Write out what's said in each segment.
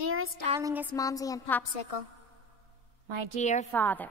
Dearest, darlingest Momsy and Popsicle. My dear father.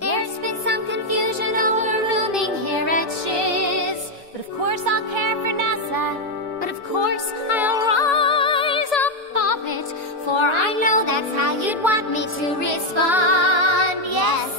There's been some confusion over rooming here at Shiz. But of course I'll care for Nessa. But of course I'll rise above it. For I know that's how you'd want me to respond. Yes.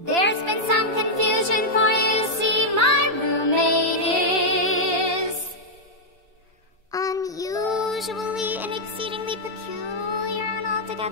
There's been some confusion for you see my roommate is unusually and exceedingly peculiar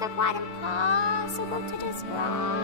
quite impossible to describe.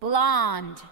Blonde.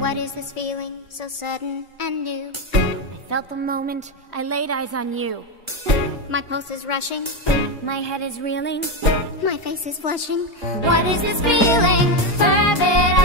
What is this feeling so sudden and new? I felt the moment I laid eyes on you. My pulse is rushing, My head is reeling. my face is flushing. What is this feeling? Fervid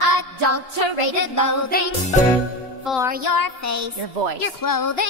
unadulterated loathing for your face, Your voice. your clothing.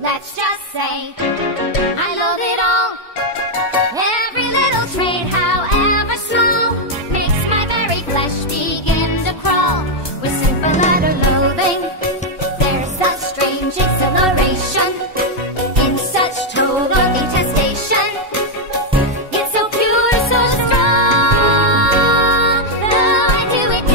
Let's just say I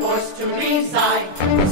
forced to resign.